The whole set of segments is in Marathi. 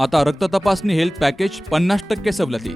आता रक्त तपासणी हेल्थ पॅकेज पन्नास टक्के सवलती.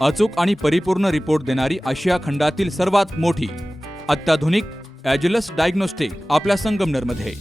अचूक आणि परिपूर्ण रिपोर्ट देणारी आशिया खंडातील सर्वात मोठी अत्याधुनिक ॲज्युलस डायग्नोस्टिक आपल्या संगमनरमध्ये.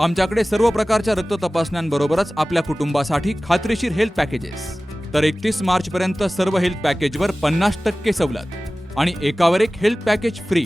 आमच्याकडे सर्व प्रकारच्या रक्त तपासण्यांबरोबरच आपल्या कुटुंबासाठी खात्रीशीर हेल्थ पॅकेजेस तर एकतीस मार्च पर्यंत सर्व हेल्थ पॅकेजवर पन्नास टक्के सवलत आणि एकावर एक हेल्थ पॅकेज फ्री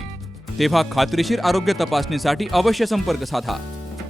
तेव्हा खात्रीशीर आरोग्य तपासणीसाठी अवश्य संपर्क साधा.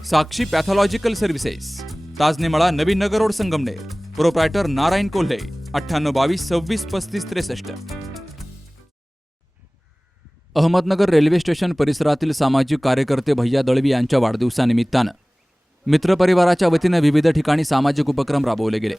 Sakshi pathological services Tajnemala Navin Nagar road Sangamner. Proprietor Narayan Kolhe अठ्ठ्याण्णव बावीस सव्वीस पस्तीस त्रेसष्ट. अहमदनगर रेल्वे स्टेशन परिसरातील सामाजिक कार्यकर्ते भैया दळवी यांच्या वाढदिवसानिमित्तानं मित्रपरिवाराच्या वतीनं विविध ठिकाणी सामाजिक उपक्रम राबवले गेले.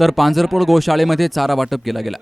तर पांजरपोळ गोशाळेमध्ये चारा वाटप केला गेला.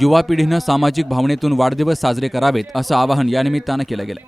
युवा पिढीनं सामाजिक भावनेतून वाढदिवस साजरे करावेत असं आवाहन या निमित्तानं केलं गेलं.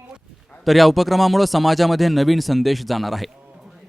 तर या उपक्रमामुळे समाजामध्ये नवीन संदेश जाणार आहे.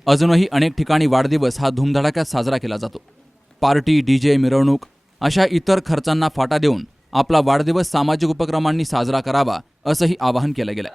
अजूनही अनेक ठिकाणी वाढदिवस हा धुमधडाक्यात साजरा केला जातो. पार्टी डीजे मिरवणूक अशा इतर खर्चांना फाटा देऊन आपला वाढदिवस सामाजिक उपक्रमांनी साजरा करावा असंही आवाहन केलं गेलं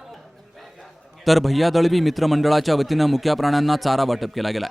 तर भैया दळवी मित्रमंडळाच्या वतीनं मुक्या प्राण्यांना चारा वाटप केला गेला.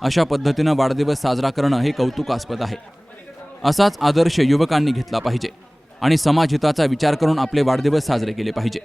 अशा पद्धतीनं वाढदिवस साजरा करणं हे कौतुकास्पद आहे. असाच आदर्श युवकांनी घेतला पाहिजे आणि समाजहिताचा विचार करून आपले वाढदिवस साजरे केले पाहिजे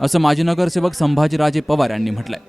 असं माजी नगरसेवक संभाजीराजे पवार यांनी म्हटलंय.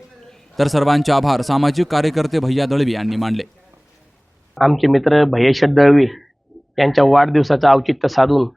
तर सर्वांचे आभार. सामाजिक कार्यकर्ते भैया दळवी यांनी मानले आमचे मित्र भैयेशट दळवी यांच्या वाढदिवसाचं औचित्य साधून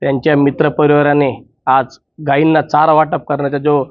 त्यांच्या मित्रपरिवाराने आज गायींना चारा वाटप करण्याचा जो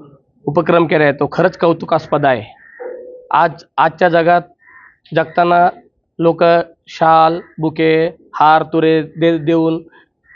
उपक्रम केला आहे तो खरंच कौतुकास्पद आहे. आज आजच्या जगात जगताना लोक शाल बुके हार तुरे दे देऊन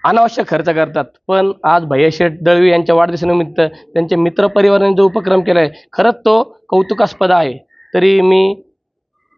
अनावश्यक खर्च करतात. पण आज भैयाशेठ दळवी यांच्या वाढदिवसानिमित्त त्यांच्या मित्रपरिवाराने जो उपक्रम केला आहे खरंच तो कौतुकास्पद आहे. तरी मी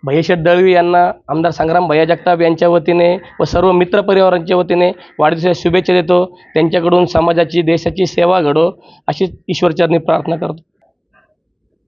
भैयाशेठ दळवी यांना आमदार संग्राम भैया जगताप यांच्या वतीने व सर्व मित्रपरिवारांच्या वतीने वाढदिवसाच्या शुभेच्छा देतो. त्यांच्याकडून समाजाची देशाची सेवा घडो अशी ईश्वरचरणी प्रार्थना करतो.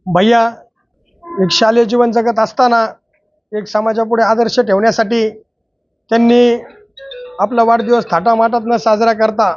भैया एक शालेय जीवन जगत असताना एक समाजापुढे आदर्श ठेवण्यासाठी त्यांनी आपला वाढदिवस थाटामाटात न साजरा करता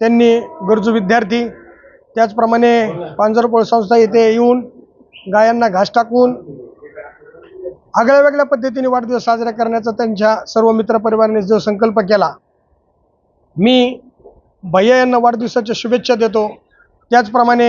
त्यांनी गरजू विद्यार्थी त्याचप्रमाणे पांजरपोळ संस्था येथे येऊन गायांना घास टाकून आगळ्या वेगळ्या पद्धतीने वाढदिवस साजरा करण्याचा त्यांच्या सर्व मित्रपरिवाराने जो संकल्प केला मी भैया यांना वाढदिवसाच्या शुभेच्छा देतो. त्याचप्रमाणे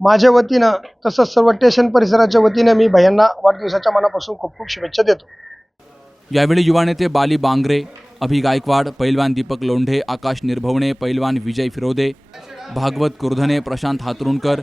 माझ्या वतीनं तसंच सर्व स्टेशन परिसराच्या वतीनं मी भैयांना वाढदिवसाच्या मनापासून खूप खूप शुभेच्छा देतो. यावेळी युवा नेते बाली बांगरे अभि गायकवाड पैलवान दीपक लोंढे आकाश निर्भवणे पैलवान विजय फिरोदे भागवत कुर्धने प्रशांत हातरुणकर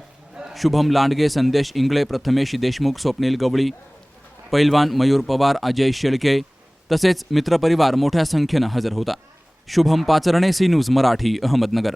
शुभम लांडगे संदेश इंगळे प्रथमेश देशमुख स्वप्नील गवळी पैलवान मयूर पवार अजय शेळके तसेच मित्रपरिवार मोठ्या संख्येनं हजर होता. Shubham Pacharne C news Marathi Ahmednagar.